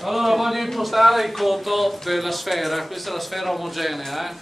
Allora voglio impostare il conto della sfera, questa è la sfera omogenea, eh?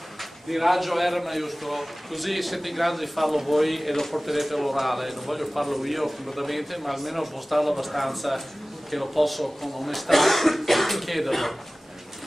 di raggio R maiuscolo, così siete in grado di farlo voi e lo porterete all'orale, non voglio farlo io completamente, ma almeno impostarlo abbastanza che lo posso con onestà chiederlo.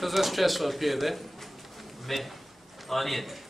Cosa è successo al piede? Beh, no niente.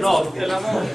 No, è l'amore.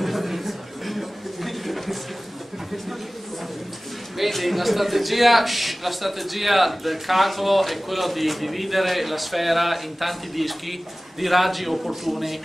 Quindi la strategia, la strategia, del calcolo è quella di dividere la sfera in tanti dischi di raggi opportuni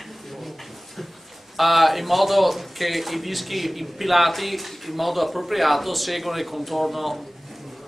uh, in modo che i dischi impilati in modo appropriato seguono il contorno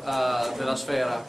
uh, della sfera.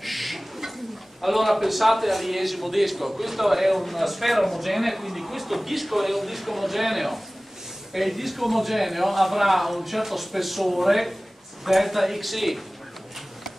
Allora pensate all'iesimo disco, questo è una sfera omogenea, quindi questo disco è un disco omogeneo. E il disco omogeneo avrà un certo spessore delta xi.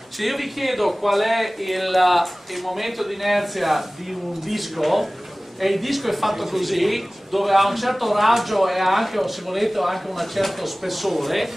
Se io vi chiedo qual è il, il momento di inerzia di un disco, e il disco è fatto così, dove ha un certo raggio e ha anche, se volete, anche un certo spessore,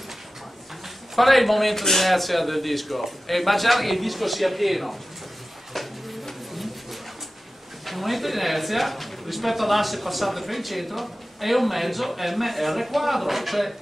qual è il momento di inerzia del disco? E immaginate che il disco sia pieno. Il momento di inerzia rispetto all'asse passante per il centro è un mezzo mr quadro, cioè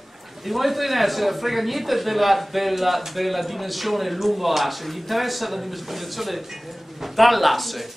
il momento di inerzia non frega niente della, della, della dimensione lungo l'asse, gli interessa la dimensione dall'asse.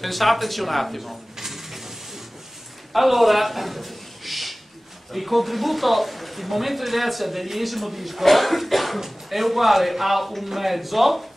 Pensateci un attimo. Allora, il contributo, il momento di inerzia dell'iesimo disco è uguale a un mezzo,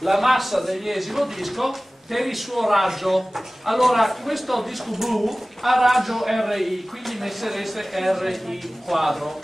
la massa dell'iesimo disco per il suo raggio. Allora, questo disco blu ha raggio RI, quindi mettereste RI quadro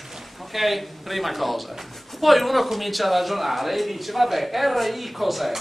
Prima cosa. Poi uno comincia a ragionare e dice, vabbè, RI cos'è?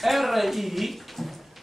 RI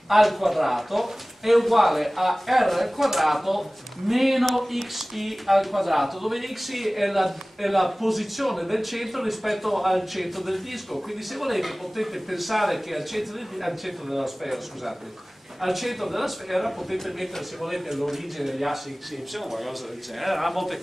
al quadrato è uguale a R al quadrato meno XI al quadrato, dove XI è la, è la posizione del centro rispetto al centro del disco. Quindi se volete potete pensare che al centro, del, al centro della sfera, scusate, al centro della sfera potete mettere se volete l'origine degli assi x, y qualcosa del genere. Molte...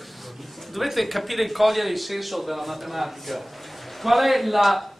Dovete capire e cogliere il senso della matematica. Qual è la...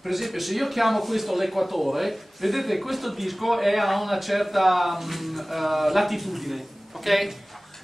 Per esempio, se io chiamo questo l'equatore, vedete questo disco è a una certa um, uh, latitudine, ok?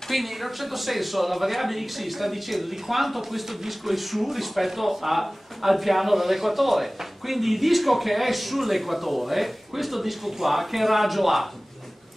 Quindi in un certo senso la variabile xi sta dicendo di quanto questo disco è su rispetto a, al piano dell'equatore. Quindi il disco che è sull'equatore, questo disco qua, che raggio ha?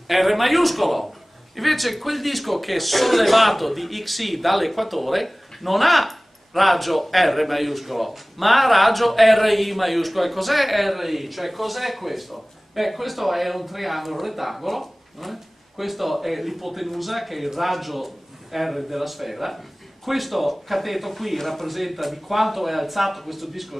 R maiuscolo. Invece quel disco che è sollevato di xi dall'equatore non ha raggio R maiuscolo, ma ha raggio RI maiuscolo. E cos'è RI? Cioè cos'è questo? Beh, questo è un triangolo rettangolo. Eh? Questo è l'ipotenusa che è il raggio R della sfera. Questo cateto qui rappresenta di quanto è alzato questo disco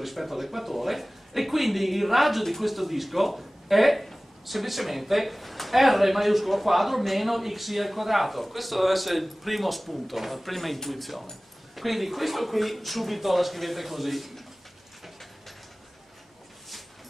rispetto all'equatore e quindi il raggio di questo disco è semplicemente R maiuscolo quadro meno xi al quadrato. Questo deve essere il primo spunto, la prima intuizione. Quindi questo qui subito la scrivete così.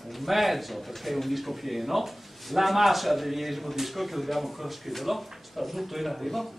Un mezzo perché è un disco pieno la massa dell'iesimo disco, che dobbiamo ancora scriverlo, sta tutto in arrivo.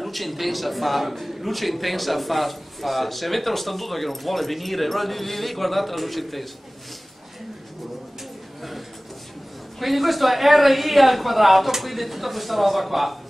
Luce intensa fa, luce intensa fa, fa, se avete lo statuto che non vuole venire, guardate la luce intensa. Quindi questo è RI al quadrato, quindi tutta questa roba qua.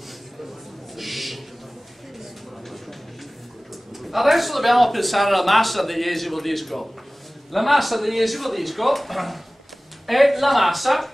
Adesso dobbiamo pensare alla massa dell'iesimo disco. La massa dell'iesimo disco è la massa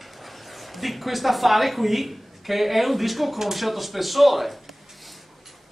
di questo affare qui che è un disco con un certo spessore.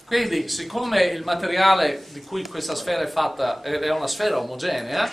Quindi, siccome il materiale di cui questa sfera è fatta è una sfera omogenea,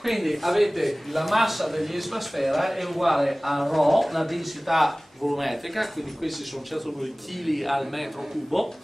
quindi avete la massa dell'esima sfera è uguale a ρ, la densità volumetrica, quindi questi sono certo di chili al metro cubo,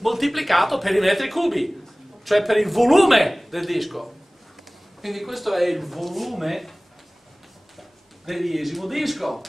moltiplicato per i metri cubi, cioè per il volume del disco. Quindi questo è il volume dell'iesimo disco.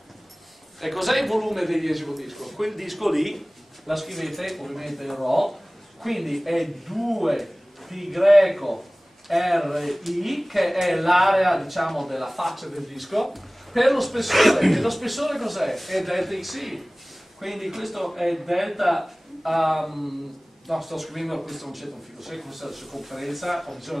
E cos'è il volume dell'iesimo disco? Quel disco lì, la scrivete ovviamente in RO, quindi è 2 pi greco RI, che è l'area diciamo della faccia del disco, per lo spessore. E lo spessore cos'è? È delta XI. Quindi questo è delta... Um, no, sto scrivendo questo non c'è un figo, sai questa è la circonferenza, ho bisogno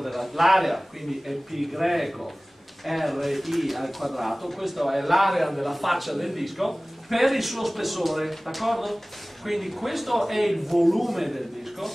dell'area, quindi è pi greco RI al quadrato, questa è l'area della faccia del disco, per il suo spessore, d'accordo? Quindi questo è il volume del disco,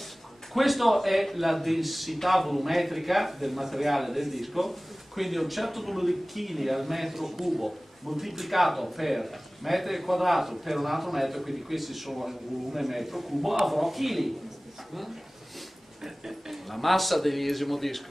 questa è la densità volumetrica del materiale del disco, quindi un certo numero di chili al metro cubo moltiplicato per metro quadrato per un altro metro, quindi questi sono il volume metro cubo, avrò chili. La massa dell'iesimo disco,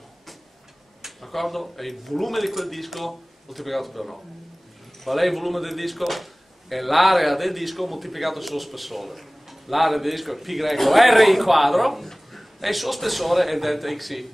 d'accordo? È il volume di quel disco moltiplicato per ρ. Qual è il volume del disco? È l'area del disco moltiplicato sullo spessore. L'area del disco è π greco RI quadro e il suo spessore è delta XI.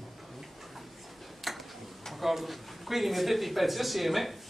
D'accordo? Quindi mettete i pezzi assieme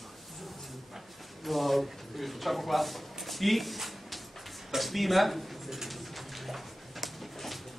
facciamo qua I, la stima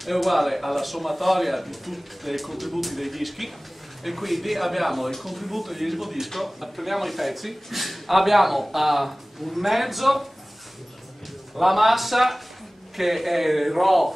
è uguale alla sommatoria di tutti i contributi dei dischi e quindi abbiamo il contributo dell'esimo disco, prendiamo i pezzi, abbiamo uh, un mezzo, la massa che è ρ,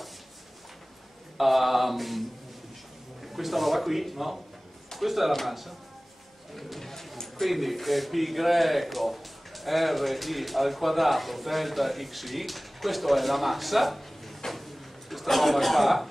um, questa roba qui, no? Questa è la massa, quindi è pi greco RI al quadrato delta XI, questa è la massa, questa roba qua,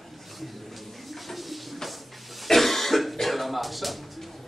è massa,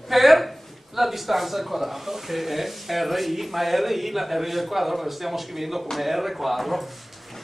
per la distanza al quadrato che è RI, ma RI, la RI al quadrato la stiamo scrivendo come R quadro,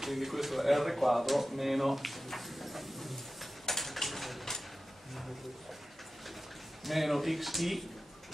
quindi questo è R quadro meno meno xi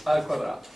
al quadrato.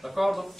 D'accordo?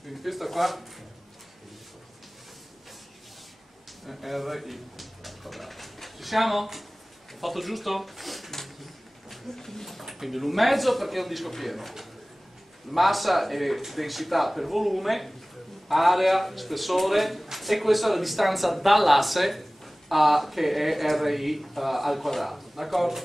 quindi questa qua è RI ci siamo? ho fatto giusto? Quindi l'un mezzo perché è un disco pieno massa e densità per volume area, spessore e questa è la distanza dall'asse che è RI uh, al quadrato d'accordo?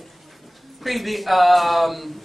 quindi um,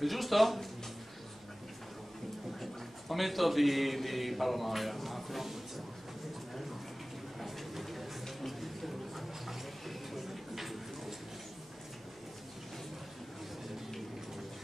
È giusto? Momento di, di paranoia.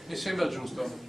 Mi sembra giusto.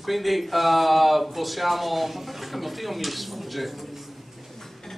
Quindi uh, possiamo... Ma per qualche motivo mi sfugge.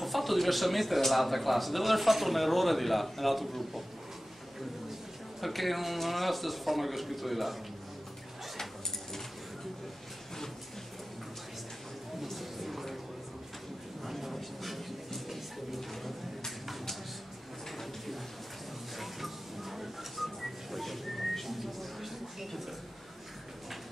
Ho fatto diversamente nell'altra classe, devo aver fatto un errore di là, nell'altro gruppo perché non è la stessa forma che ho scritto di là.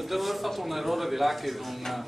Devo aver fatto un errore di là che non...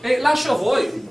E lascio a voi.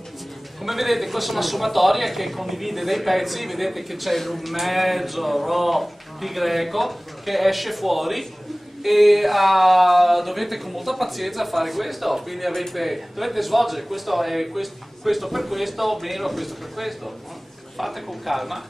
Come vedete questa è una sommatoria che condivide dei pezzi, vedete che c'è un mezzo Rho pi greco che esce fuori e uh, dovete con molta pazienza fare questo, quindi avete, dovete svolgere questo, è questo, questo per questo, meno questo per questo. Fate con calma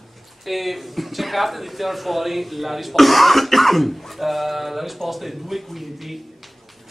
e cercate di tirare fuori la risposta. Uh, la risposta è 2 quinti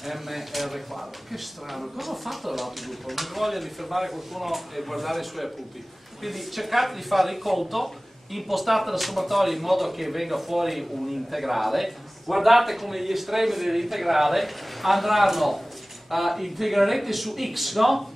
MR quadro. Che strano, cosa ho fatto dall'altro gruppo? Non ho voglia di fermare qualcuno e guardare i suoi appunti. Quindi cercate di fare il conto, impostate la sommatoria in modo che venga fuori un integrale, guardate come gli estremi dell'integrale andranno, uh, integrerete su x, no?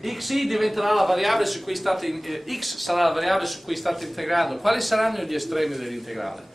xi diventerà la variabile su cui state, eh, x sarà la variabile su cui state integrando. Quali saranno gli estremi dell'integrale?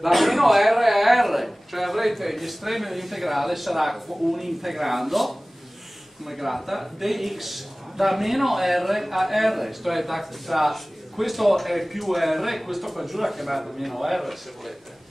Da meno r a r, cioè avrete gli estremi dell'integrale, sarà un integrando, come grata, dx da meno r a r, cioè da, da, questo è più r questo qua giù è chiamato meno r se volete.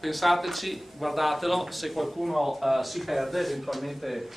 Pensateci, guardatelo, se qualcuno uh, si perde eventualmente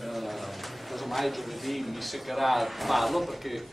uh, casomai giovedì mi seccherà farlo perché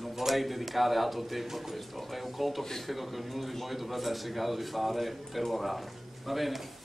non vorrei dedicare altro tempo a questo, è un conto che credo che ognuno di voi dovrebbe essere in grado di fare per l'orario, va bene?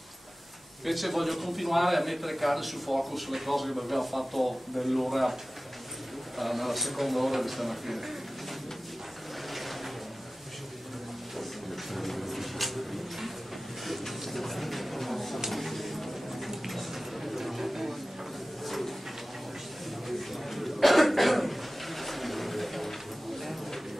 Invece voglio continuare a mettere carne sul fuoco sulle cose che abbiamo fatto nell'ora, eh, nella seconda ora di stamattina.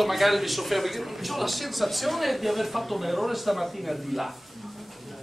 Pausa magari vi soffermo, perché ho la sensazione di aver fatto un errore stamattina di là.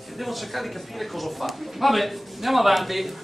E devo cercare di capire cosa ho fatto. Vabbè, andiamo avanti.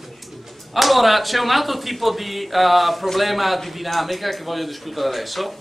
Allora, c'è un altro tipo di uh, problema di dinamica che voglio discutere adesso.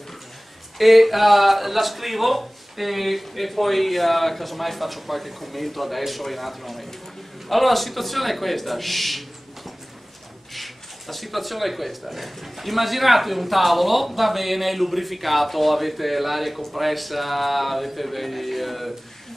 E uh, la scrivo e, e poi uh, casomai faccio qualche commento adesso in altri momenti. Allora, la situazione è questa. Shh. La situazione è questa. Immaginate un tavolo, va bene, lubrificato, avete l'aria compressa, avete dei, eh,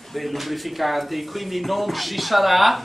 dei, lubrificanti, quindi non ci sarà,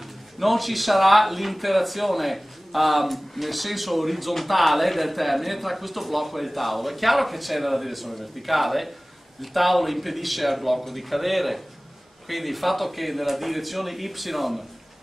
sarà l'interazione um, nel senso orizzontale del termine tra questo blocco e il tavolo. È chiaro che c'è nella direzione verticale, il tavolo impedisce al blocco di cadere, quindi il fatto che nella direzione y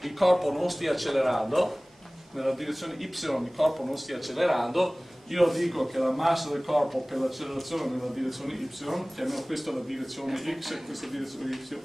il corpo non stia accelerando nella direzione y il corpo non stia accelerando, io dico che la massa del corpo per l'accelerazione nella direzione y, chiamiamo questa la direzione x e questa direzione y,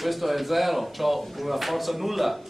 questo è 0, ho una forza nulla,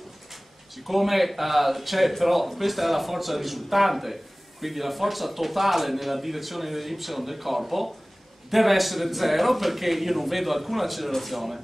siccome uh, c'è però, questa è la forza risultante, quindi la forza totale nella direzione y del corpo deve essere 0 perché io non vedo alcuna accelerazione,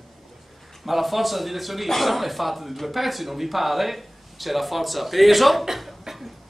ma la forza della direzione y è fatta di due pezzi, non vi pare? C'è la forza peso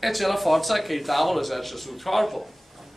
e c'è la forza che il tavolo esercita sul corpo.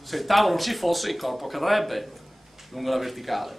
Se il tavolo non ci fosse, il corpo cadrebbe lungo la verticale.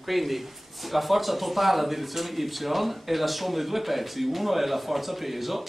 Quindi la forza totale a direzione y è la somma dei due pezzi, uno è la forza peso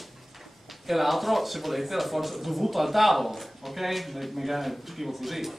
e l'altro, se volete, è la forza dovuta al tavolo. Ok? Magari scrivo così.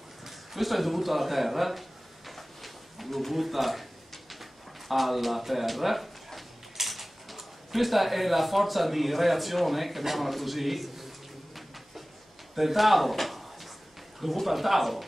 Questo è dovuto alla terra, dovuta alla terra questa è la forza di reazione, chiamiamola così, del tavolo, dovuta al tavolo.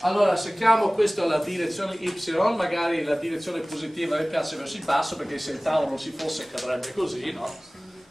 Allora, se chiamo questa la direzione y, magari la direzione positiva mi piace verso il basso, perché se il tavolo non ci fosse cadrebbe così, no?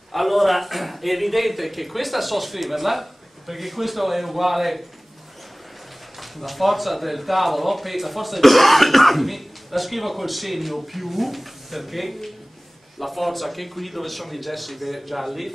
Allora, è evidente che questa so scriverla, perché questo è uguale alla forza del tavolo, la forza del tavolo, la scrivo col segno più, perché la forza che qui dove sono i gessi gialli.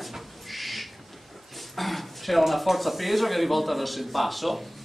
C'è una forza peso che è rivolta verso il basso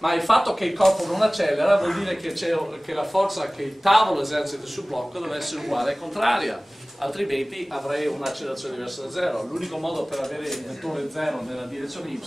ma il fatto che il corpo non accelera vuol dire che, che la forza che il tavolo esercita sul blocco deve essere uguale e contraria altrimenti avrei un'accelerazione diversa da zero. L'unico modo per avere il vettore zero nella direzione y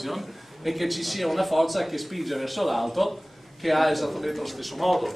è che ci sia una forza che spinge verso l'alto che ha esattamente lo stesso modo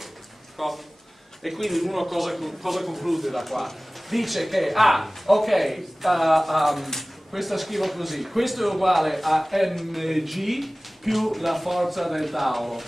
e quindi uno cosa, cosa conclude da qua? Dice che, ah, ok, uh, um, questa scrivo così, questo è uguale a mg più la forza del tavolo.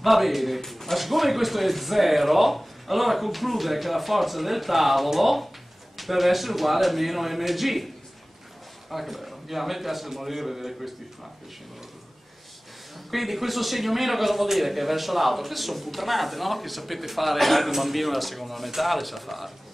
Va bene, ma siccome questo è 0, allora conclude che la forza del tavolo deve essere uguale a meno mg. Ah, che bello. Yeah, a me piace morire vedere questi ah, che scendono quindi questo segno meno cosa vuol dire? Che è verso l'alto. Queste sono puttanate, no? Che sapete fare anche un bambino della seconda metà le sa fare.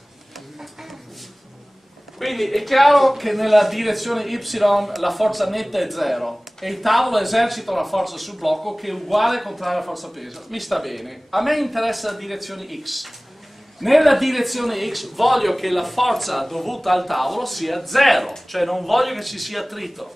Quindi è chiaro che nella direzione Y la forza netta è 0 e il tavolo esercita una forza sul blocco che è uguale contraria alla forza peso. Mi sta bene. A me interessa la direzione X. Nella direzione X voglio che la forza dovuta al tavolo sia 0, cioè non voglio che ci sia attrito.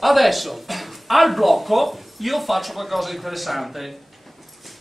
Adesso, al blocco io faccio qualcosa di interessante.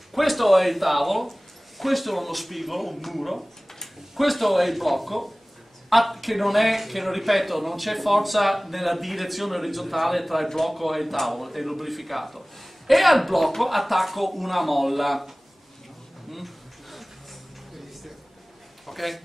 Questo è il tavolo, questo è uno spigolo, un muro, questo è il blocco, che non è, che non ripeto, non c'è forza nella direzione orizzontale tra il blocco e il tavolo, è lubrificato. E al blocco attacco una molla. Mm? Ok?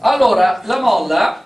Allora, la molla,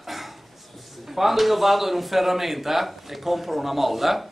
quando io vado in un ferramenta e compro una molla,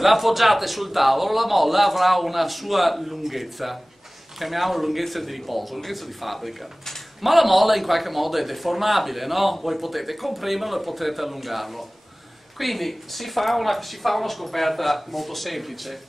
la appoggiate sul tavolo, la molla avrà una sua lunghezza, chiamiamola lunghezza di riposo, lunghezza di fabbrica. ma la molla in qualche modo è deformabile, no? Voi potete comprimerlo e potrete allungarlo. Quindi si fa, una, si fa una scoperta molto semplice.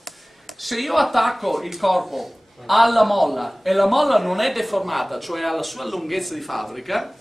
Se io attacco il corpo alla molla e la molla non è deformata, cioè ha la sua lunghezza di fabbrica,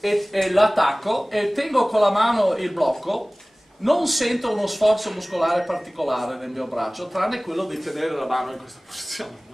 e, e l'attacco e tengo con la mano il blocco, non sento uno sforzo muscolare particolare nel mio braccio, tranne quello di tenere la mano in questa posizione.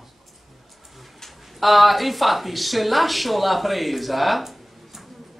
Uh, infatti, se lascio la presa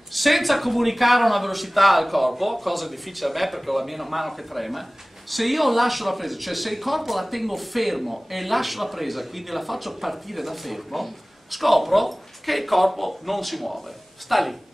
senza comunicare una velocità al corpo, cosa difficile a me perché ho la mia mano che trema, se io lascio la presa, cioè se il corpo la tengo fermo e lascio la presa, quindi la faccio partire da fermo, scopro che il corpo non si muove, sta lì.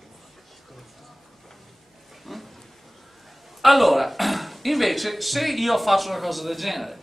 Allora, invece, se io faccio una cosa del genere,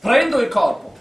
prendo il corpo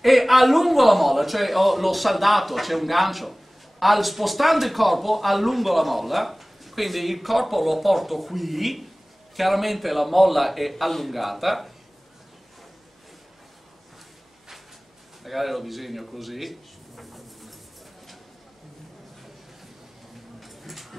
e allungo la molla, cioè l'ho saldato, c'è un gancio, al, spostando il corpo allungo la molla, quindi il corpo lo porto qui, chiaramente la molla è allungata, magari lo disegno così,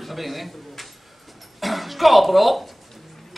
va bene? scopro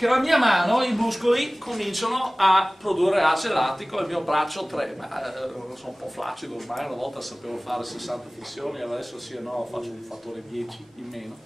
che la mia mano, i muscoli cominciano a produrre acido lattico e il mio braccio trema. Eh, sono un po' flaccido ormai, una volta sapevo fare 60 flessioni, adesso sì o no faccio un fattore 10 in meno.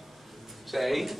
6.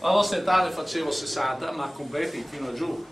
Alla vostra età ne facevo 60, ma completi fino a giù.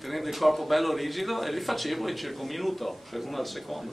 Tenendo il corpo bello rigido e li facevo in circa un minuto, cioè uno al secondo.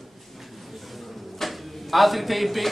Altri tempi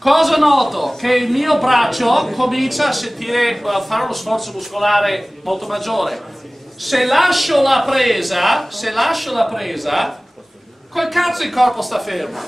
Cosa noto? Che il mio braccio comincia a sentire, a fare uno sforzo muscolare molto maggiore. Se lascio la presa, se lascio la presa, col cazzo il corpo sta fermo.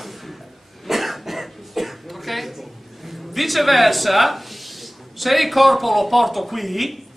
Ok? Viceversa, se il corpo lo porto qui,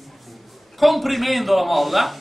comprimendo la molla,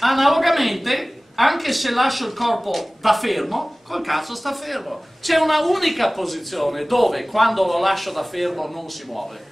analogamente anche se lascio il corpo da fermo, col cazzo sta fermo. C'è una unica posizione dove quando lo lascio da fermo non si muove.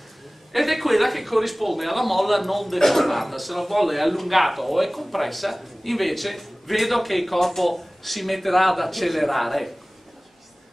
Ed è quella che corrisponde alla molla non deformata. Se la molla è allungata o è compressa, invece vedo che il corpo si metterà ad accelerare.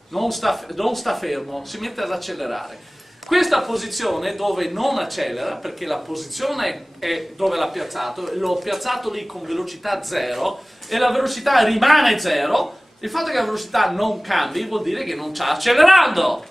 Non sta, non sta fermo, si mette ad accelerare. Questa posizione dove non accelera, perché la posizione è dove l'ha piazzato, l'ho piazzato lì con velocità zero e la velocità rimane zero, il fatto che la velocità non cambi vuol dire che non sta accelerando.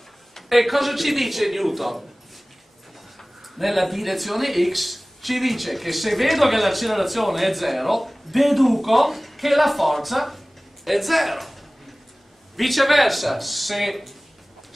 E cosa ci dice Newton? Nella direzione x ci dice che se vedo che l'accelerazione è zero, deduco che la forza è zero. Viceversa, se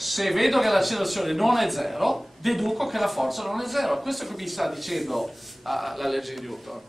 se vedo che l'accelerazione non è zero, deduco che la forza non è zero. Questo è che mi sta dicendo uh, la legge di Newton.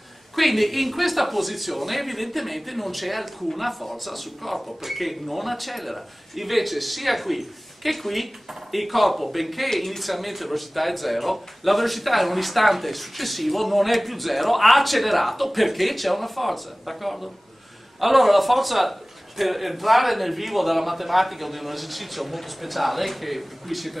Quindi in questa posizione evidentemente non c'è alcuna forza sul corpo perché non accelera. Invece sia qui che qui il corpo, benché inizialmente la velocità è zero, la velocità in un istante successivo non è più zero, ha accelerato perché c'è una forza, d'accordo? Allora la forza per entrare nel vivo della matematica o di un esercizio molto speciale, che, di cui siete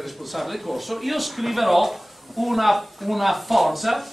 responsabili del corso, io scriverò una, una forza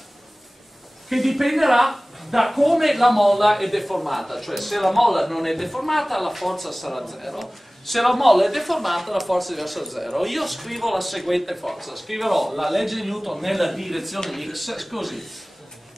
che dipenderà da come la molla è deformata, cioè se la molla non è deformata la forza sarà zero, se la molla è deformata la forza deve essere zero. Io scrivo la seguente forza, scriverò la legge di Newton nella direzione x così,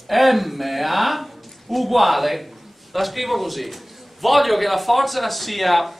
ma uguale, la scrivo così, voglio che la forza sia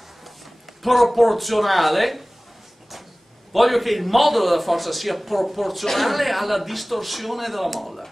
proporzionale, voglio che il modulo della forza sia proporzionale alla distorsione della molla.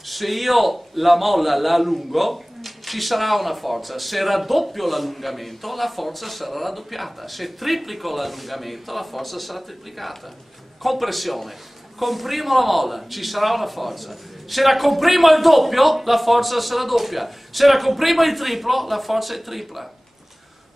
Se io la molla la allungo, ci sarà una forza. Se raddoppio l'allungamento, la forza sarà raddoppiata. Se triplico l'allungamento, la forza sarà triplicata. Compressione. Comprimo la molla, ci sarà una forza se la comprimo il doppio, la forza sarà doppia. Se la comprimo il triplo, la forza è tripla.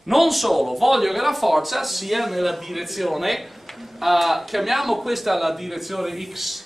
Non solo, voglio che la forza sia nella direzione, uh, chiamiamo questa la direzione x,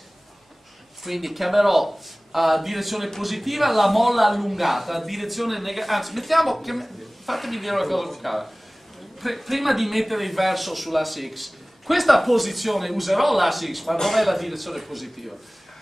quindi chiamerò uh, direzione positiva la molla allungata, direzione negativa, anzi mettiamo, fatemi dire una cosa più cara, prima di mettere il verso sull'asse x, questa posizione userò l'asse x, ma dov'è la direzione positiva?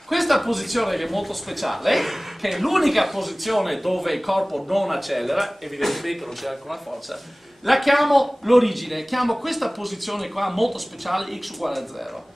Questa posizione che è molto speciale, che è l'unica posizione dove il corpo non accelera, evidentemente non c'è alcuna forza, la chiamo l'origine, chiamo questa posizione qua molto speciale x uguale a 0.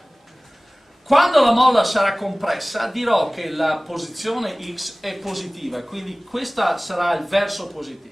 Quando la molla sarà compressa dirò che la posizione x è positiva, quindi questo sarà il verso positivo.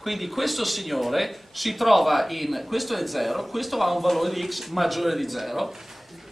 Quindi questo signore si trova in, questo è 0, questo ha un valore di x maggiore di 0,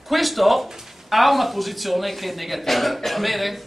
questo ha una posizione che è negativa, va bene?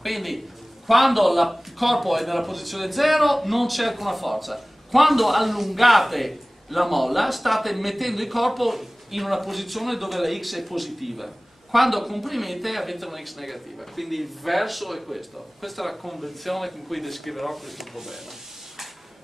Quindi quando il corpo è nella posizione 0 non c'è alcuna forza, quando allungate la molla state mettendo il corpo in una posizione dove la x è positiva quando comprimete avete una x negativa, quindi il verso è questo. Questa è la convenzione con cui descriverò questo problema.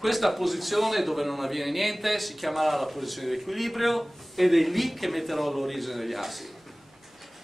Questa posizione dove non avviene niente si chiamerà la posizione di equilibrio ed è lì che metterò l'origine degli assi.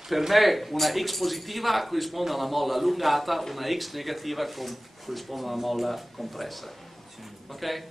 Per me una x positiva corrisponde a una molla allungata, una x negativa corrisponde a una molla compressa. Ok?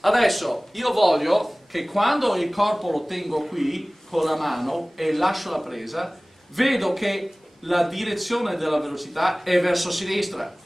Adesso io voglio che quando il corpo lo tengo qui, con la mano e lascio la presa, vedo che la direzione della velocità è verso sinistra.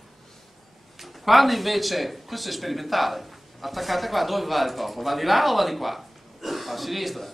Quando invece, questo è sperimentale, attaccate qua, dove va il corpo? Va di là o va di qua? Va a sinistra.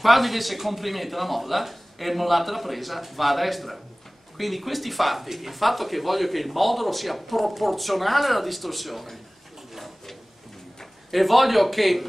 Quando invece comprimete la molla e mollate la presa, va a destra. Quindi questi fatti, il fatto che voglio che il modulo sia proporzionale alla distorsione e voglio che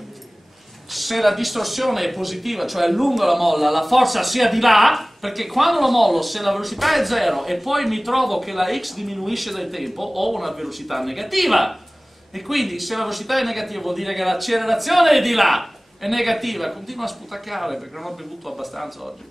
se la distorsione è positiva, cioè allungo la molla, la forza sia di là, perché quando la mollo, se la velocità è zero e poi mi trovo che la x diminuisce nel tempo, ho una velocità negativa. E quindi se la velocità è negativa vuol dire che l'accelerazione è di là, è negativa, continua a sputacchiare perché non ho bevuto abbastanza oggi.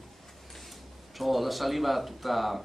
Ho la saliva tutta...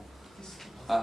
Uh,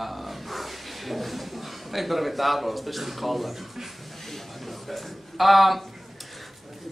è brevettato, spesso mi colla. Uh,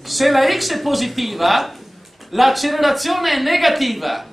se la x è positiva, l'accelerazione è negativa.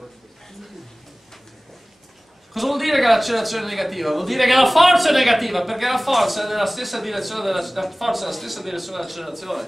Cosa vuol dire che l'accelerazione è negativa? Vuol dire che la forza è negativa, perché la forza è nella stessa direzione dell'accelerazione.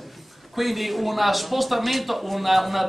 Quindi un spostamento, una, una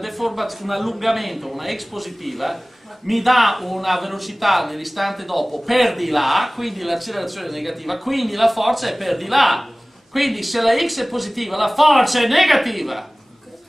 un allungamento, una x positiva, mi dà una velocità nell'istante dopo per di là, quindi l'accelerazione è negativa, quindi la forza è per di là. Quindi se la x è positiva, la forza è negativa.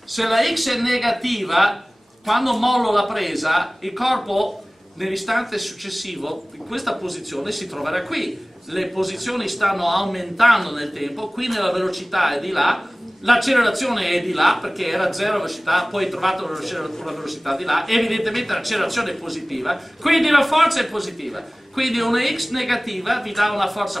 Se la x è negativa, quando mollo la presa, il corpo nell'istante successivo, questa posizione, si troverà qui. Le posizioni stanno aumentando nel tempo, quindi la velocità è di là, l'accelerazione è di là perché era zero velocità, poi trovate una velocità di là, evidentemente l'accelerazione è positiva, quindi la forza è positiva. Quindi una x negativa vi dà una forza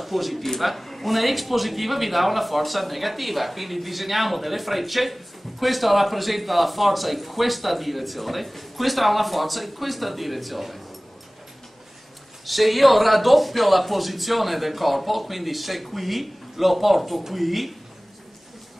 positiva, una x positiva vi dà una forza negativa. Quindi disegniamo delle frecce, questa rappresenta la forza in questa direzione, questa ha una forza in questa direzione. Se io raddoppio la posizione del corpo, quindi se qui lo porto qui,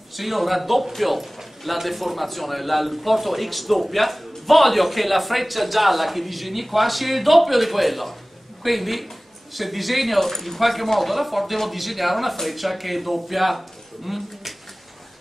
se io raddoppio la deformazione, la porto x doppia, voglio che la freccia gialla che disegni qua sia il doppio di quello. Quindi se disegno in qualche modo la forza devo disegnare una freccia che è doppia. Mm?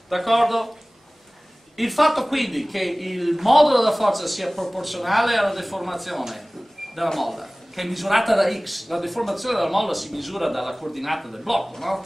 D'accordo? Il fatto quindi che il modulo della forza sia proporzionale alla deformazione della molla, che è misurata da x, la deformazione della molla si misura dalla coordinata del blocco, no?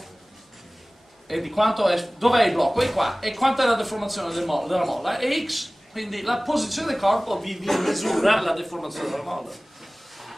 E di quanto è, dov'è il blocco? È qua. E quanto è la deformazione del mo della molla? È x. Quindi la posizione del corpo vi, misura la deformazione della molla.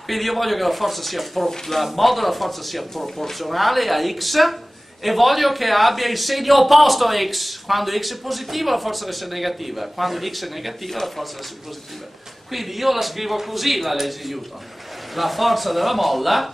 Quindi io voglio che la, forza sia pro, la modo della forza sia proporzionale a x e voglio che abbia il segno opposto a x. Quando x è positivo la forza deve essere negativa, quando x è negativa la forza deve essere positiva. Quindi io la scrivo così la legge di Newton. La forza della molla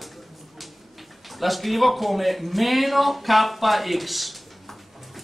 la scrivo come meno kx.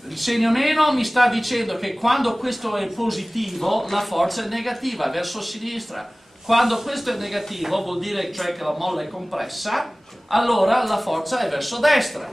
Il segno meno mi sta dicendo che quando questo è positivo la forza è negativa, verso sinistra quando questo è negativo, vuol dire cioè che la molla è compressa, allora la forza è verso destra.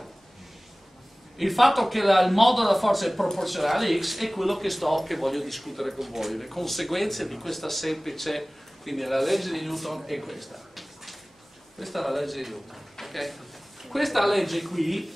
Il fatto che la, il modo della forza è proporzionale a x è quello che, sto, che voglio discutere con voi. Le conseguenze di questa semplice, quindi la legge di Newton è questa. Questa è la legge di Newton. Okay? Questa legge qui,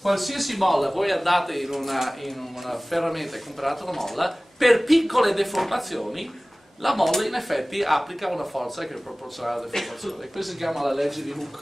qualsiasi molla, voi andate in una, in una ferramenta e comprate una molla, per piccole deformazioni la molla in effetti applica una forza che è proporzionale alla deformazione. Questa si chiama la legge di Hooke,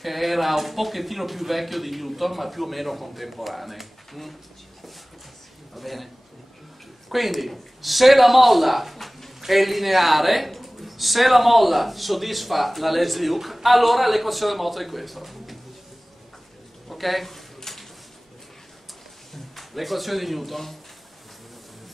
che era un pochettino più vecchio di Newton, ma più o meno contemporaneo. Mm? Va bene? Quindi, se la molla è lineare, se la molla soddisfa la legge di Hooke, allora l'equazione del moto è questa. Ok? L'equazione di Newton.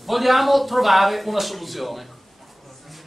Vogliamo trovare una soluzione.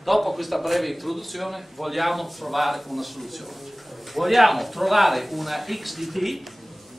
Dopo questa breve introduzione vogliamo trovare una soluzione. Vogliamo trovare una x di t,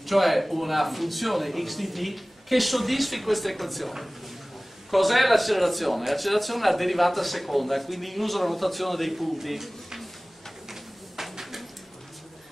cioè una funzione x di t, che soddisfi questa equazione. Cos'è l'accelerazione? L'accelerazione è la derivata seconda, quindi uso la notazione dei punti.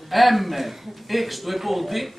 m x due punti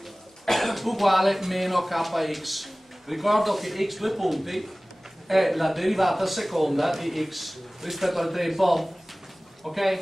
uguale meno kx. Ricordo che x due punti è la derivata seconda di x rispetto al tempo. Ok?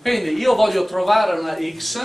Quindi io voglio trovare una x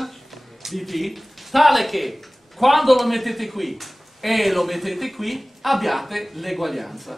di t tale che quando lo mettete qui e lo mettete qui abbiate l'eguaglianza.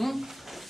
Mm?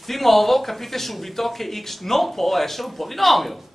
Di nuovo capite subito che x non può essere un polinomio.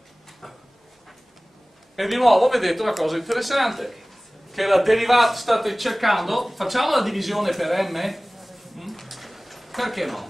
E di nuovo vedete una cosa interessante, che la derivata, state cercando, facciamo la divisione per m? Mm? Perché no?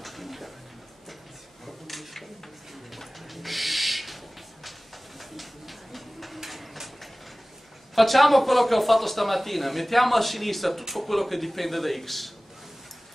Facciamo quello che ho fatto stamattina, mettiamo a sinistra tutto quello che dipende da x.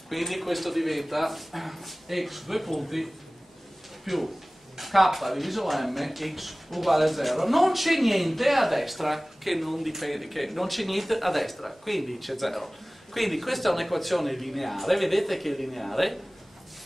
Quindi questo diventa x due punti più k diviso m x uguale a 0. Non c'è niente a destra che non dipende, che non c'è niente a destra, quindi c'è 0. Quindi questa è un'equazione lineare, vedete che è lineare,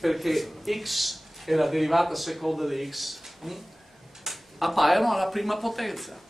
perché x e la derivata seconda di x mh, hm, appaiono alla prima potenza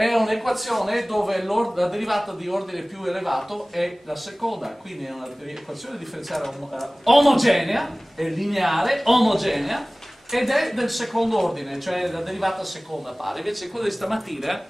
è un'equazione dove la derivata di ordine più elevato è la seconda, quindi è un'equazione differenziale uh, omogenea, è lineare, omogenea, ed è del secondo ordine, cioè la derivata seconda pari. Invece quella di stamattina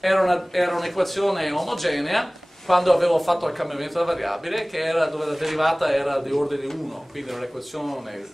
era un'equazione omogenea quando avevo fatto il cambiamento della variabile, che era dove la derivata era di ordine 1, quindi era un'equazione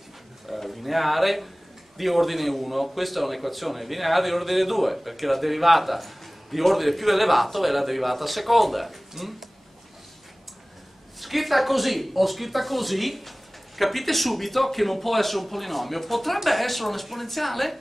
uh, lineare di ordine 1. Questa è un'equazione lineare di ordine 2, perché la derivata di ordine più elevato è la derivata seconda. Mm? Scritta così o scritta così, capite subito che non può essere un polinomio. Potrebbe essere un esponenziale?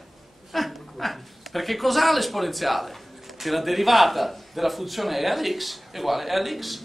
Eh, eh. Perché cos'ha l'esponenziale? Che la derivata della funzione e all'x è uguale a all'x.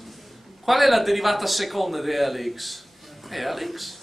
Qual è la derivata seconda di e all'x? E all'x.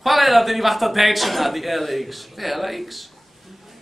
Qual è la derivata decima di e all'x? E alla x.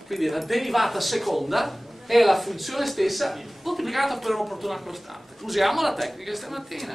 Quindi la derivata seconda è la funzione stessa moltiplicata per un'opportuna costante. Usiamo la tecnica di stamattina.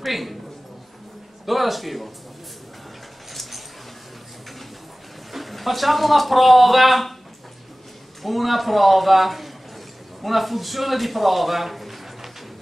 Quindi, dove la scrivo? Facciamo una prova, una prova, una funzione di prova.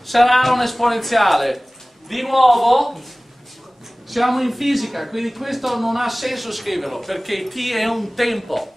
Sarà un esponenziale. Di nuovo, siamo in fisica, quindi questo non ha senso scriverlo, perché t è un tempo.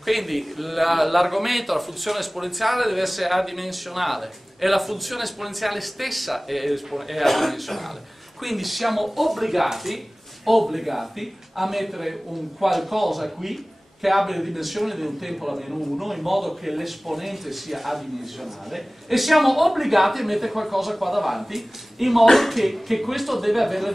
Quindi l'argomento, la funzione esponenziale deve essere adimensionale e la funzione esponenziale stessa è, è adimensionale. Quindi siamo obbligati, obbligati a mettere un qualcosa qui che abbia le dimensioni di un tempo la meno 1 in modo che l'esponente sia adimensionale e siamo obbligati a mettere qualcosa qua davanti in modo che, che questo deve avere le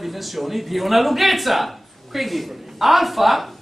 dimensioni di una lunghezza. Quindi alfa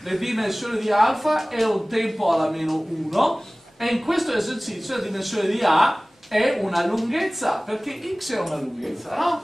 le dimensioni di alfa è un tempo alla meno 1 e in questo esercizio la dimensione di A è una lunghezza, perché x è una lunghezza, no?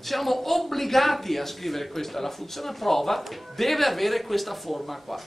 Siamo obbligati a scrivere questa, la funzione prova deve avere questa forma qua.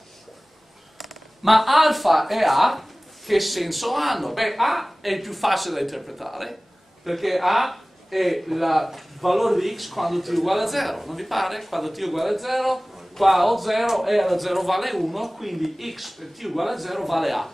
Ma alfa e A che senso hanno? Beh, A è il più facile da interpretare, perché A è il valore di x quando t è uguale a 0, non vi pare? Quando t è uguale a 0 qua ho 0 e alla 0 vale 1, quindi x per t uguale a 0 vale a.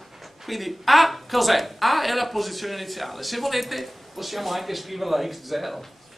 Quindi a cos'è? A è la posizione iniziale. Se volete possiamo anche scriverla x0.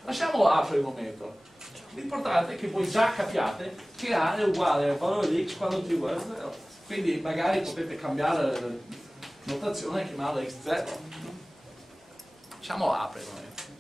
Lasciamolo a per il momento. L'importante è che voi già capiate che a è uguale al valore di x quando t uguale a 0. Quindi magari potete cambiare notazione e chiamarla x0. Lasciamo a per il momento.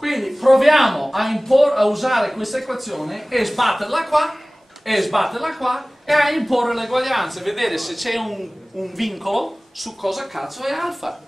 Quindi proviamo a, impor- a usare questa equazione e sbatterla qua e sbatterla qua e a imporre l'eguaglianza, vedere se c'è un, un vincolo su cosa cazzo è alfa.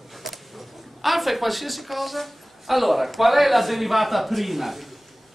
Alfa è qualsiasi cosa. Allora, qual è la derivata prima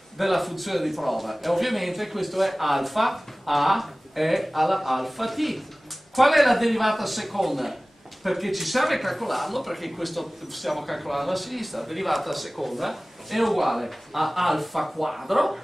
della funzione di prova? E ovviamente questo è alfa a è alla alfa t. Qual è la derivata seconda? Perché ci serve calcolarlo, perché questo stiamo calcolando a sinistra. Derivata seconda è uguale a alfa quadro,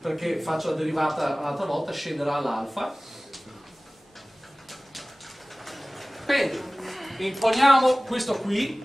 perché faccio la derivata un'altra volta, scenderà all'alfa. Quindi, imponiamo questo qui,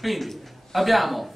quindi abbiamo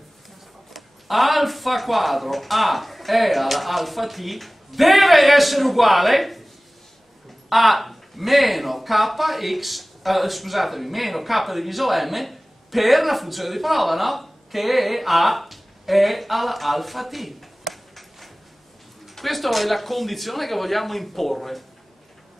alfa quadro a è alla alfa t deve essere uguale a meno kx, eh, scusatemi, meno k diviso m per la funzione di prova, no? Che è a è alla alfa t. Questa è la condizione che vogliamo imporre.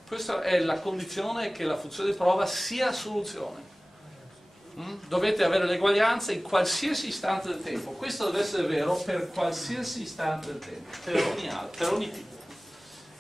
Questa è la condizione che la funzione di prova sia soluzione. Mm? Dovete avere l'eguaglianza in qualsiasi istante del tempo. Questo deve essere vero per qualsiasi istante del tempo, per ogni, per ogni tipo.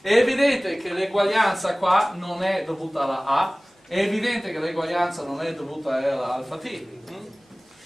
È evidente che l'eguaglianza qua non è dovuta alla A, è evidente che l'eguaglianza non è dovuta all'alfa t. Mm?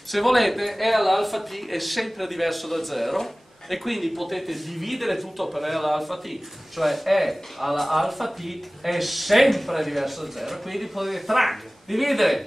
Se volete, E all'alfa t è sempre diverso da 0 e quindi potete dividere tutto per E all'alfa t, cioè E all'alfa t è sempre diverso da 0, quindi potete tra, dividere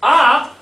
A,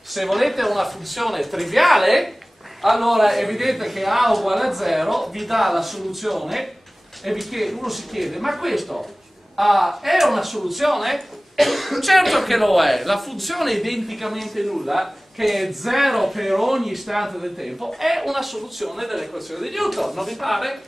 se volete una funzione triviale, allora è evidente che A uguale a 0 vi dà la soluzione e uno si chiede, ma questo uh, è una soluzione? Certo che lo è, la funzione identicamente nulla, che è 0 per ogni istante del tempo, è una soluzione dell'equazione di Newton, non vi pare?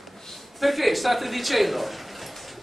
Perché state dicendo,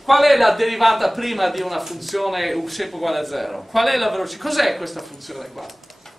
qual è la derivata prima di una funzione u sempre uguale a 0? Qual è la velocità? Cos'è questa funzione qua?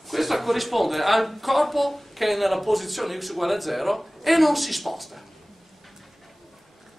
Questa corrisponde al corpo che è nella posizione x uguale a 0 e non si sposta.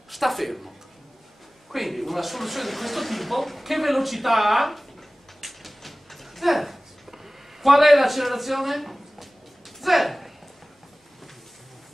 Sta fermo. Quindi una soluzione di questo tipo, che velocità ha? 0. Qual è l'accelerazione? 0.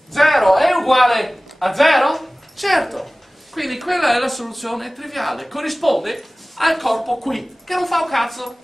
0 è uguale a 0? Certo. Quindi quella è la soluzione triviale. Corrisponde al corpo qui, che non fa un cazzo.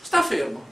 Sta fermo.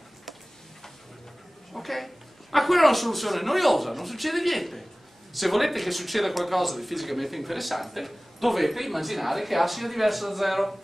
Ok? Ma quella è una soluzione noiosa, non succede niente. Se volete che succeda qualcosa di fisicamente interessante, dovete immaginare che A sia diverso da 0.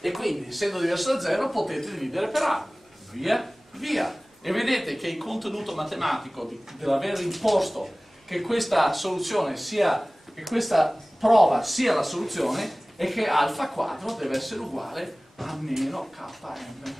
E quindi, essendo diverso da 0, potete dividere per A. Via, via. E vedete che il contenuto matematico dell'aver imposto che questa soluzione sia, che questa prova sia la soluzione, è che alfa quadro deve essere uguale a meno km.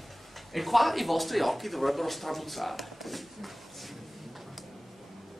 E qua i vostri occhi dovrebbero strabuzzare.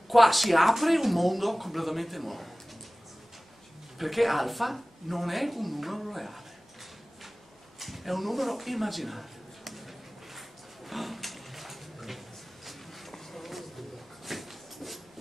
Qua si apre un mondo completamente nuovo. Perché alfa non è un numero reale, è un numero immaginario.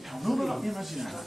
È un numero immaginario.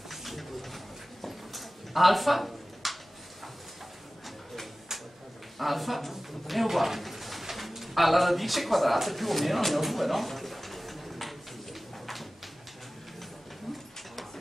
Alfa, alfa è uguale alla radice quadrata più o meno ho due, no?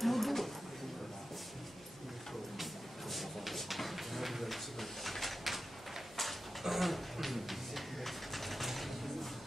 Ne ho due.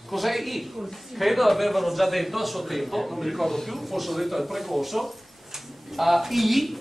Cos'è I? Credo l'avevano già detto a suo tempo, non mi ricordo più, forse ho detto al precorso. Uh, I,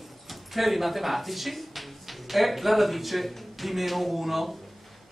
per i matematici, è la radice di meno 1.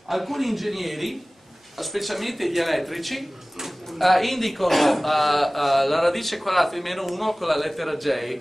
Alcuni ingegneri specialmente gli elettrici, uh, indicano uh, uh, la radice quadrata di meno 1 con la lettera J.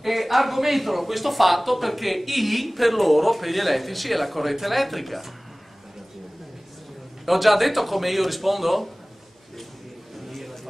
E argomentano questo fatto perché I per loro, per gli elettrici, è la corrente elettrica. Ho già detto come io rispondo?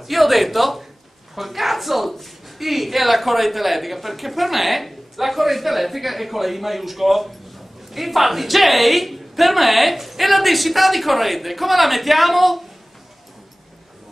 Io ho detto, col cazzo, I è la corrente elettrica, perché per me la corrente elettrica è con la I maiuscolo. Infatti J per me è la densità di corrente. Come la mettiamo?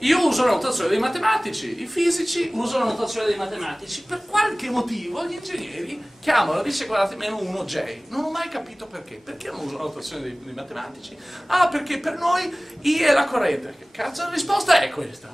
Io uso la notazione dei matematici, i fisici usano la notazione dei matematici, per qualche motivo gli ingegneri chiamano la radice quadrata meno 1 J, non ho mai capito perché, perché non usano la notazione dei, dei matematici? Ah, perché per noi I è la corrente, che cazzo la risposta è questa?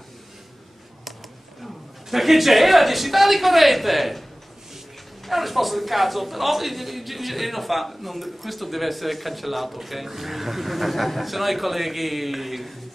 Perché J è la densità di corrente! È una risposta del cazzo, però l'ingegnere lo fa, non, questo deve essere cancellato, ok? Se no i colleghi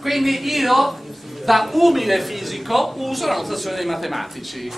quindi io, da umile fisico, uso la notazione dei matematici.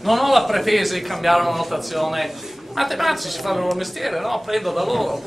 Non ho la pretesa di cambiare una notazione. Matematici si fanno il loro mestiere, no? Prendo da loro.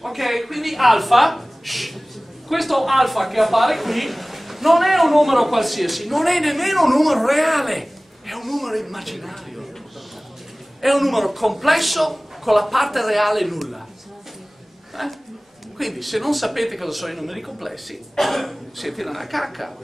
Ok, quindi alfa, questo alfa che appare qui, non è un numero qualsiasi, non è nemmeno un numero reale, è un numero immaginario. È un numero complesso con la parte reale nulla. Quindi se non sapete cosa sono i numeri complessi, siete una cacca.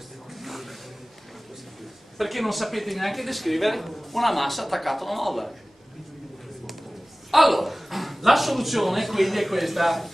Perché non sapete neanche descrivere una massa attaccata a una molla. Allora, la soluzione quindi è questa.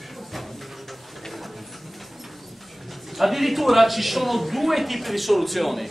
Addirittura ci sono due tipi di soluzioni.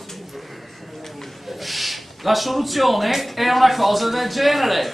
La soluzione è una cosa del genere.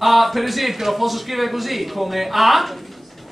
Uh, per esempio lo posso scrivere così come A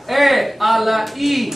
è alla I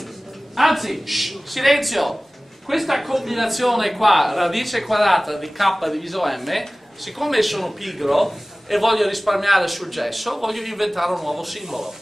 anzi shh, silenzio. Questa combinazione qua radice quadrata di K diviso M siccome sono pigro e voglio risparmiare sul gesso voglio inventare un nuovo simbolo.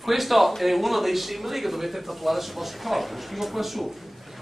Questo è uno dei simboli che dovete tatuare sul vostro corpo. Lo scrivo qua su.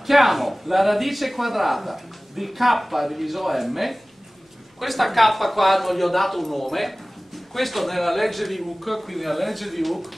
Chiamo la radice quadrata di K diviso M. Questa K qua non gli ho dato un nome questo nella legge di Hooke, quindi la legge di Hooke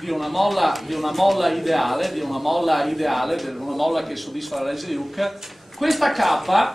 di una molla, di una molla ideale, di una molla ideale, di una molla che soddisfa la legge di Hooke, questa K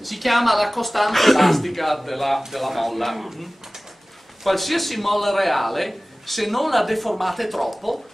si chiama la costante elastica della, della molla. Qualsiasi molla reale, se non la deformate troppo,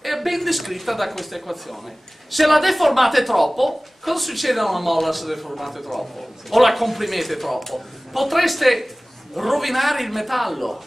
è ben descritta da questa equazione. Se la deformate troppo, cosa succede a una molla se deformate troppo? O la comprimete troppo? Potreste rovinare il metallo.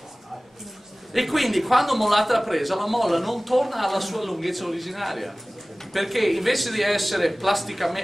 E quindi quando mollate la presa, la molla non torna alla sua lunghezza originaria, perché invece di essere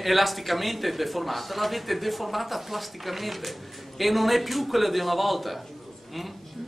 elasticamente deformata, l'avete deformata plasticamente e non è più quella di una volta. Mm?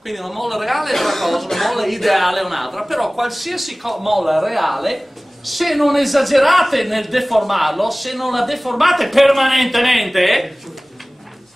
Quindi una molla reale è una cosa, una molla ideale è un'altra, però qualsiasi molla reale, se non esagerate nel deformarlo, se non la deformate permanentemente,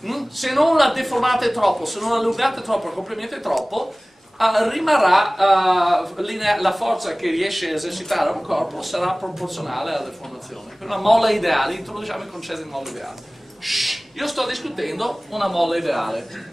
Mm? se non la deformate troppo, se non la allungate troppo, la comprimete troppo, uh, rimarrà uh, linea, la forza che riesce a esercitare un corpo sarà proporzionale alla deformazione. Per una molla ideale, introduciamo il concetto di molla ideale. Shh, io sto discutendo una molla ideale.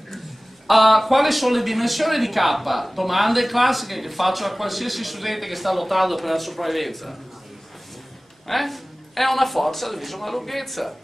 Uh, quali sono le dimensioni di K? Domande classiche che faccio a qualsiasi studente che sta lottando per la sopravvivenza. Eh? È una forza diviso una lunghezza.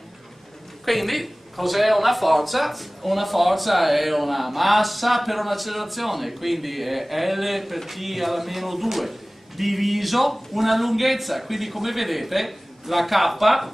Quindi Cos'è una forza? Una forza è una massa per un'accelerazione, quindi è L per T alla meno 2 diviso una lunghezza, quindi come vedete la K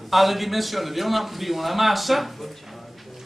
ha le dimensioni di una, di una massa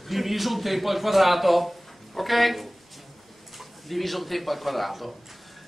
diviso un tempo al quadrato, ok? Diviso un tempo al quadrato.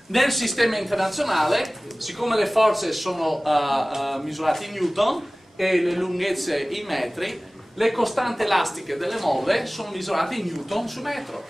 Nel sistema internazionale, siccome le forze sono uh, uh, misurate in Newton e le lunghezze in metri, le costanti elastiche delle molle sono misurate in newton su metro.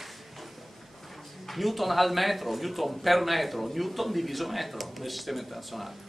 Newton al metro, newton per metro, newton diviso metro nel sistema internazionale.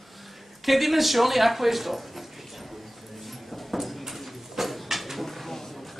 Che dimensioni ha questo?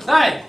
Dai!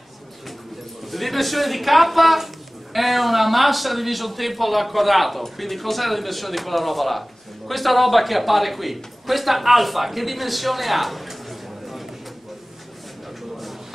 La dimensione di K è una massa diviso un tempo al quadrato, quindi cos'è la dimensione di quella roba là? Questa roba che appare qui, questa alfa, che dimensione ha?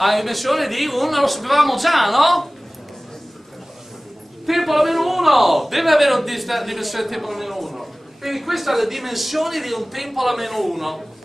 Ha dimensione di 1, lo sapevamo già, no? Tempo alla meno 1, deve avere una dimensione di tempo alla meno 1. Quindi questa è la dimensione di un tempo alla meno 1.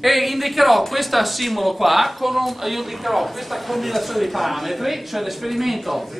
E indicherò questo simbolo qua, con un, io indicherò questa combinazione di parametri, cioè l'esperimento.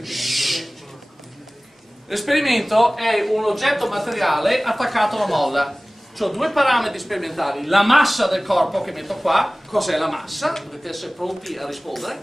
L'esperimento è un oggetto materiale attaccato alla molla ho due parametri sperimentali, la massa del corpo che metto qua, cos'è la massa, dovete essere pronti a rispondere,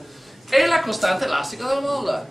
e la costante elastica della molla.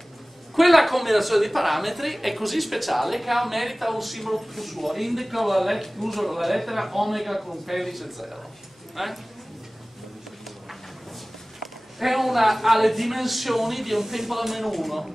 Quella combinazione di parametri è così speciale che merita un simbolo tutto suo. Indico la let- la lettera omega con un pedice 0. Eh? È una, ha le dimensioni di un tempo da meno 1.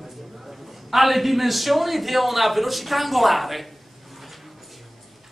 Ha le dimensioni di una velocità angolare.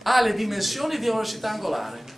Ha le dimensioni di una velocità angolare.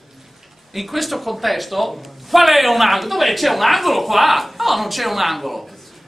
In questo contesto, qual è un angolo? Dove c'è un angolo qua? No, non c'è un angolo.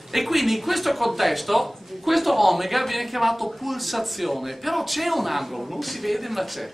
E quindi in questo contesto, questo omega viene chiamato pulsazione, però c'è un angolo, non si vede ma c'è.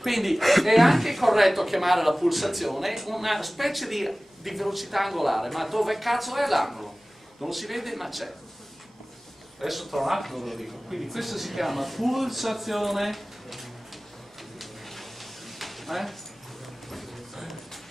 Quindi è anche corretto chiamare la pulsazione una specie di, di velocità angolare, ma dove cazzo è l'angolo? Non si vede ma c'è. Adesso tra un attimo lo dico. Quindi questo si chiama pulsazione. Eh?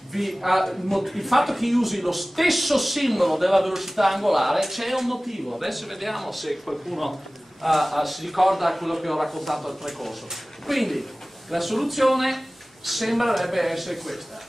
vi, ah, il fatto che usi lo stesso simbolo della velocità angolare c'è un motivo. Adesso vediamo se qualcuno ah, ah, si ricorda quello che ho raccontato al precorso. Quindi la soluzione sembrerebbe essere questa.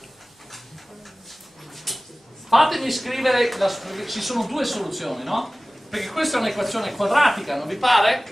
Fatemi scrivere, la, ci sono due soluzioni, no? Perché questa è un'equazione quadratica, non vi pare?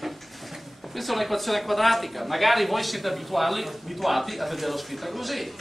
Questa è un'equazione quadratica, magari voi siete abituati, abituati a vederla scritta così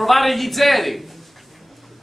trovare gli zeri.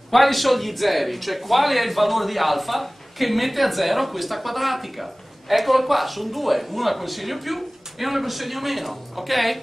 Quali sono gli zeri? Cioè qual è il valore di alfa che mette a zero questa quadratica? Eccolo qua, sono due, una col segno più e una col segno meno, ok?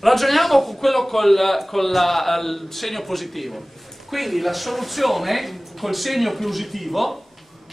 Ragioniamo con quello col, col la, segno positivo. Quindi la soluzione col segno positivo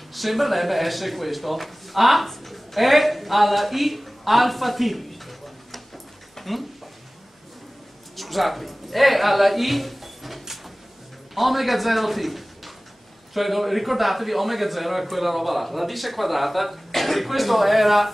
sembrerebbe essere questo. A è alla I alfa T. Mm? Scusate, è alla i omega 0t. Cioè ricordatevi omega 0 è quella roba là, radice quadrata e questo era,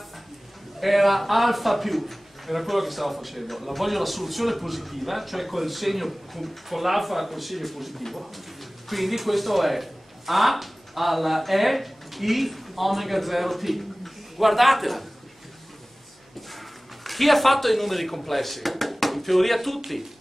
era alfa più, era quello che stavo facendo. La voglio la soluzione positiva, cioè col segno, con, l'alfa col segno positivo. Quindi questo è A alla E I omega 0t. Guardatela! Chi ha fatto i numeri complessi? In teoria tutti.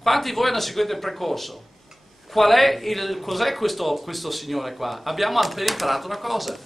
Quanti di voi hanno seguito il percorso? Qual è il, cos'è questo, questo signore qua? Abbiamo appena imparato una cosa,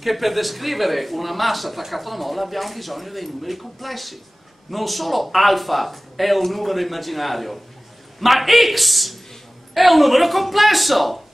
che per descrivere una massa attaccata a una molla abbiamo bisogno dei numeri complessi. Non solo alfa è un numero immaginario, ma x è un numero complesso.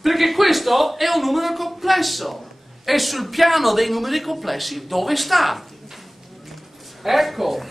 Perché questo è un numero complesso. E sul piano dei numeri complessi dove sta? Ecco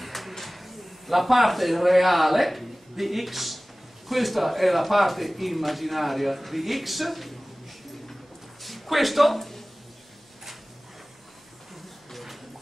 la parte reale di x, questa è la parte immaginaria di x, questo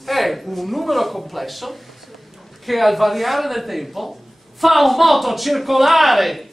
è un numero complesso che al variare del tempo fa un moto circolare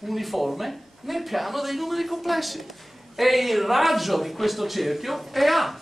uniforme nel piano dei numeri complessi e il raggio di questo cerchio è A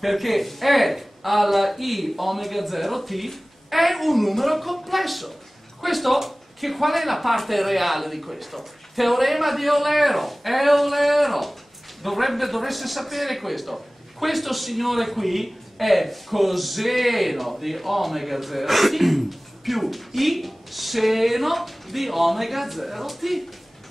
perché E alla I omega 0 t è un numero complesso questo che qual è la parte reale di questo? Teorema di Eulero, Eulero, dovrebbe, dovreste sapere questo. Questo signore qui è coseno di omega 0t più i seno di omega 0t.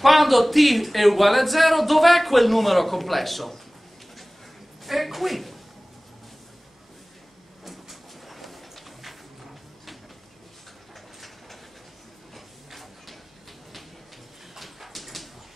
Quando t è uguale a 0, dov'è quel numero complesso? È qui.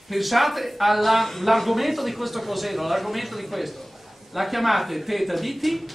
Pensate all'argomento di questo coseno, l'argomento di questo. La chiamate θ di t.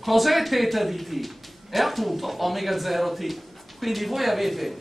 Cos'è θ di t? È appunto omega 0 t. Quindi voi avete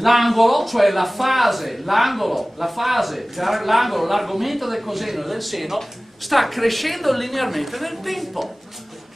l'angolo, cioè la fase, l'angolo, la fase, l'angolo, l'argomento del coseno e del seno sta crescendo linearmente nel tempo.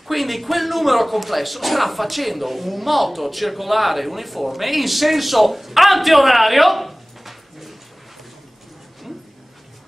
Quindi quel numero complesso sta facendo un moto circolare uniforme in senso antiorario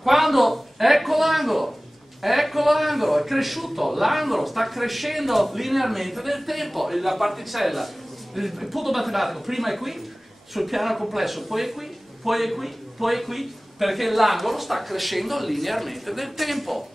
quando, ecco l'angolo, ecco l'angolo, è cresciuto, l'angolo sta crescendo linearmente nel tempo, la particella, il punto matematico prima è qui, sul piano complesso, poi è qui, poi è qui, poi è qui, perché l'angolo sta crescendo linearmente nel tempo.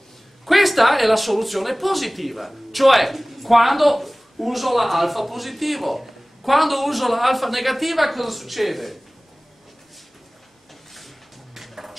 Questa è la soluzione positiva, cioè quando uso la alfa positivo, quando uso la alfa negativa cosa succede?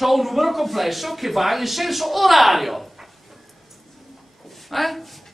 ho un numero complesso che va in senso orario. Eh?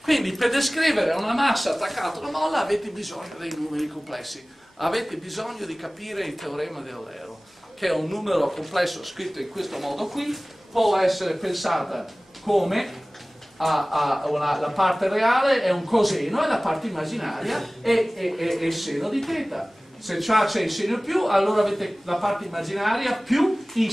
Quindi per descrivere una massa attaccata a una molla avete bisogno dei numeri complessi, avete bisogno di capire il teorema di Eulero, che è un numero complesso scritto in questo modo qui, può essere pensata come a, a una, la parte reale è un coseno e la parte immaginaria è, è, è, è il seno di teta. Se qua c'è il segno più, allora avete la parte immaginaria più il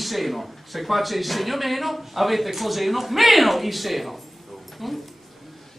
seno. Se qua c'è il segno meno, avete coseno meno il seno.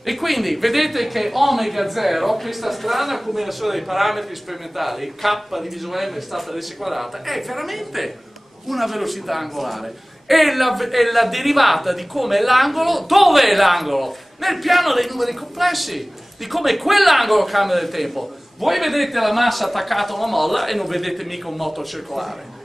E quindi vedete che omega 0, questa strana combinazione dei parametri sperimentali, k diviso m è stata s quadrata, è veramente una velocità angolare. È la, è la derivata di come è l'angolo, dove è l'angolo? Nel piano dei numeri complessi, di come quell'angolo cambia nel tempo. Voi vedete la massa attaccata a una molla e non vedete mica un moto circolare.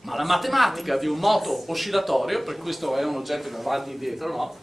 Ma la matematica di un moto oscillatorio, per questo è un oggetto che va avanti e indietro, no?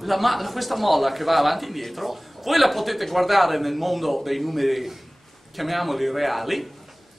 La, questa molla che va avanti e indietro, voi la potete guardare nel mondo dei numeri, chiamiamoli reali,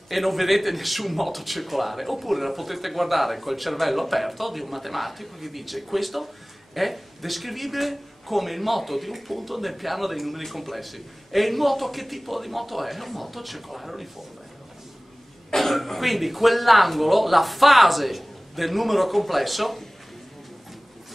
e non vedete nessun moto circolare, oppure la potete guardare col cervello aperto di un matematico che dice questo è descrivibile come il moto di un punto nel piano dei numeri complessi. E il moto che tipo di moto è? È un moto circolare uniforme. Quindi quell'angolo, la fase del numero complesso,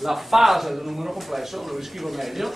la fase del numero complesso, lo riscrivo meglio,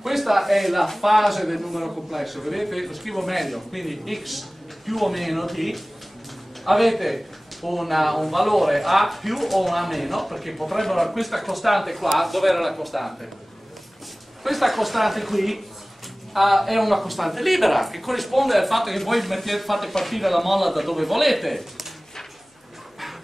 questa è la fase del numero complesso, vedete? Lo scrivo meglio, quindi x più o meno t, avete una, un valore a più o a meno, perché potrebbero, questa costante qua, dov'era la costante? Questa costante qui uh, è una costante libera, che corrisponde al fatto che voi mettete, fate partire la molla da dove volete,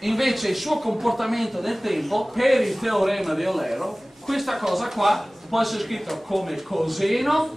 invece il suo comportamento nel tempo, per il teorema di Eulero, questa cosa qua può essere scritto come coseno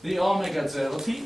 di omega 0t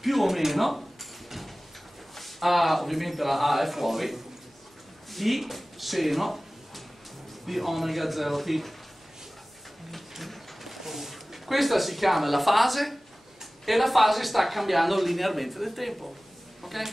più o meno, A, ovviamente la A è fuori, di seno di omega 0t. Questa si chiama la fase e la fase sta cambiando linearmente nel tempo. Ok?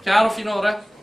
Chiaro finora?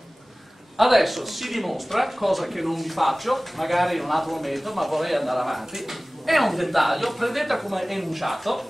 Adesso si dimostra, cosa che non vi faccio, magari in un altro momento, ma vorrei andare avanti, è un dettaglio, prendete come enunciato,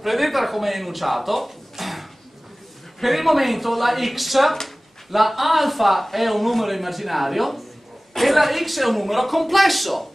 prendetela come enunciato, per il momento la x, la alfa è un numero immaginario e la x è un numero complesso,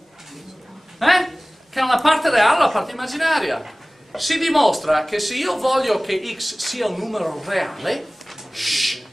eh? che ha una parte reale e una parte immaginaria si dimostra che se io voglio che x sia un numero reale, shh,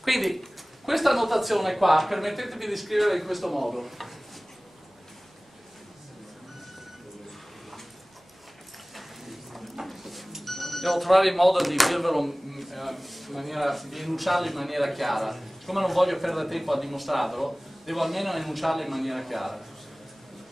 quindi questa notazione qua, permettetemi di scriverla in questo modo. Devo trovare il modo di dirvelo mm, eh, in maniera, di enunciarlo in maniera chiara. Siccome non voglio perdere tempo a dimostrarlo, devo almeno enunciarlo in maniera chiara.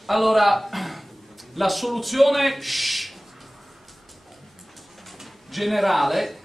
Allora, la soluzione shh, generale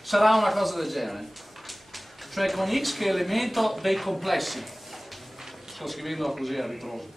sarà una cosa del genere. Cioè con x che è elemento dei complessi. Sto scrivendo così a ritroso.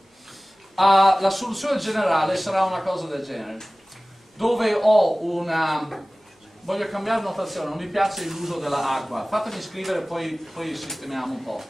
Uh, la soluzione generale sarà una cosa del genere. Dove ho una voglio cambiare notazione non mi piace l'uso della acqua fatemi scrivere poi, poi sistemiamo un po'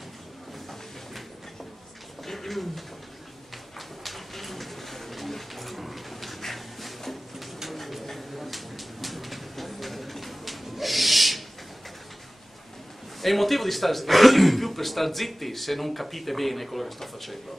È il motivo di stare zitti, di più per star zitti se non capite bene quello che sto facendo.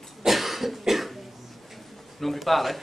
Non vi pare?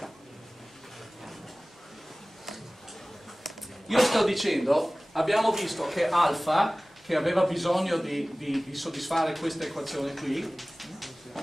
Io sto dicendo, abbiamo visto che alfa, che aveva bisogno di, di, di soddisfare questa equazione qui,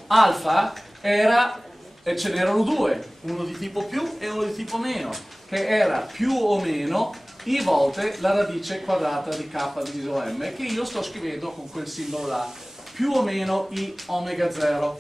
alfa era, e ce n'erano due, uno di tipo più e uno di tipo meno, che era più o meno i volte la radice quadrata di k diviso m che io sto scrivendo con quel simbolo là più o meno i omega 0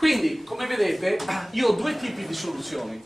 quindi come vedete io ho due tipi di soluzioni.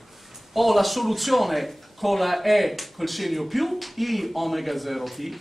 Ho la soluzione con la E col segno più i omega 0 t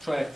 cioè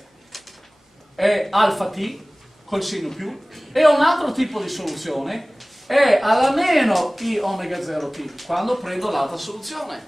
E alfa t col segno più e un altro tipo di soluzione è alla meno i omega 0t quando prendo l'altra soluzione.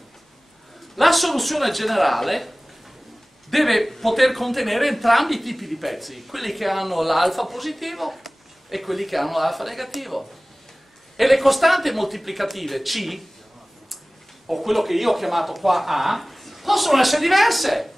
La soluzione generale deve poter contenere entrambi i tipi di pezzi, quelli che hanno l'alfa positivo e quelli che hanno l'alfa negativo. E le costanti moltiplicative C, o quello che io ho chiamato qua A, possono essere diverse.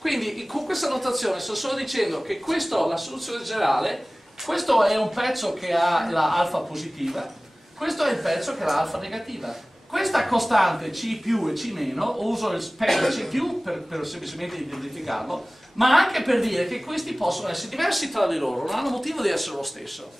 Quindi con questa notazione sto solo dicendo che questa la soluzione generale, questo è un pezzo che ha la alfa positiva, questo è il pezzo che ha l'alfa negativa. Questa costante C più e C meno, uso il specchio C più per, per semplicemente identificarlo, ma anche per dire che questi possono essere diversi tra di loro, non hanno motivo di essere lo stesso.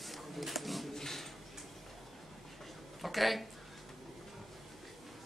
Ok?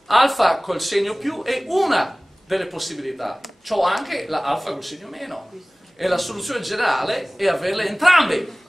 Alfa col segno più è una delle possibilità. Ho anche la alfa col segno meno. E la soluzione generale è averle entrambe.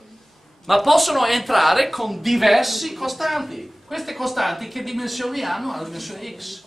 Ma possono entrare con diversi costanti. Queste costanti che dimensioni hanno? Hanno dimensione x.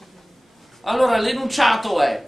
Allora l'enunciato è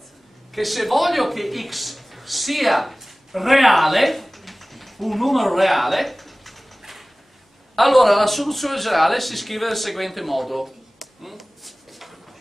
che se voglio che x sia reale, un numero reale, allora la soluzione generale si scrive nel seguente modo.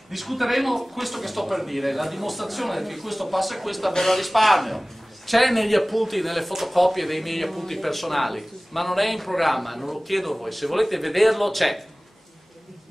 Discuteremo questo che sto per dire, la dimostrazione che questo passa e questo ve la risparmio. C'è negli appunti, nelle fotocopie dei miei appunti personali, ma non è in programma, non lo chiedo a voi. Se volete vederlo c'è,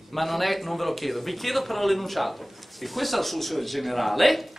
ma non, è, non ve lo chiedo. Vi chiedo però l'enunciato. E questa è la soluzione generale,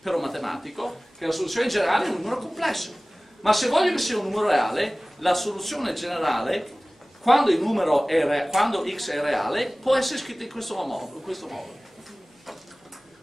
per un matematico, che la soluzione generale è un numero complesso. Ma se voglio che sia un numero reale, la soluzione generale, quando, è, quando x è reale, può essere scritta in questo modo. In questo modo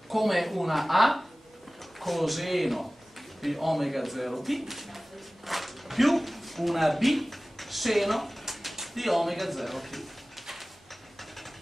come una A coseno di omega 0t più una B seno di omega 0t.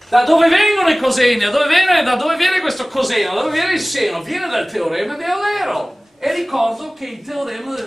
Da dove vengono i coseni? Da dove viene, da dove viene questo coseno? Da dove viene il seno? Viene dal teorema di Eulero. E ricordo che il teorema di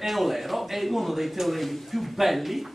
Eulero è uno dei teoremi più belli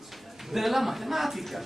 della matematica.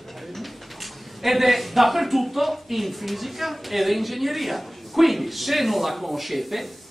Ed è dappertutto in fisica ed in ingegneria. Quindi se non la conoscete,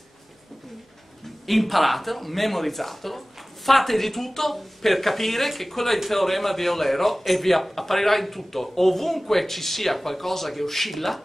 imparatelo, memorizzatelo, fate di tutto per capire che quello è il teorema di Eulero e vi apparirà in tutto. Ovunque ci sia qualcosa che oscilla,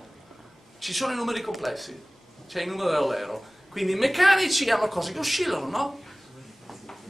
ci sono i numeri complessi, c'è il numero di Eulero. Quindi i meccanici hanno cose che oscillano, no?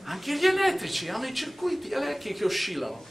Anche gli elettrici hanno i circuiti elettrici che oscillano.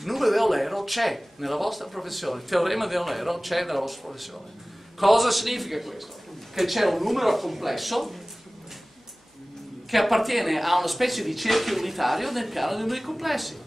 Il numero di Eulero c'è nella vostra professione, il teorema di Eulero c'è nella vostra professione. Cosa significa questo? Che c'è un numero complesso che appartiene a una specie di cerchio unitario nel piano dei numeri complessi.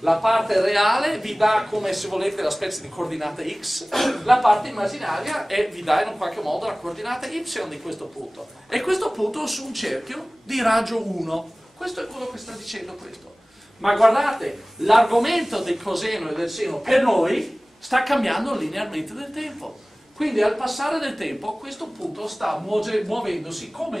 La parte reale vi dà come se volete la specie di coordinata x, la parte immaginaria è, vi dà in un qualche modo la coordinata y di questo punto. E questo punto su un cerchio di raggio 1. Questo è quello che sta dicendo questo. Ma guardate, l'argomento del coseno e del seno per noi sta cambiando linearmente nel tempo. Quindi al passare del tempo questo punto sta muovendosi come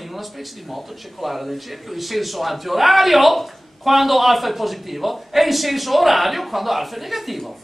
in una specie di moto circolare del cerchio in senso antiorario quando alfa è positivo e in senso orario quando alfa è negativo.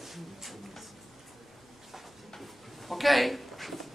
Ok?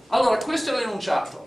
Allora questo è l'enunciato.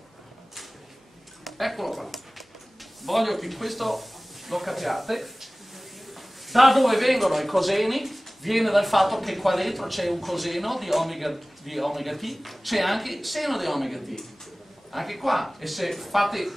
Eccolo qua. Voglio che questo lo capiate. Da dove vengono i coseni? Viene dal fatto che qua dentro c'è un coseno di omega di omega t, c'è anche seno di omega t. Anche qua, e se fate,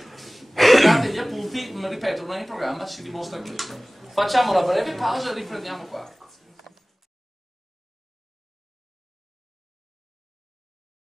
fate gli appunti, ripeto, è in programma, si dimostra questo. Facciamo una breve pausa e riprendiamo qua.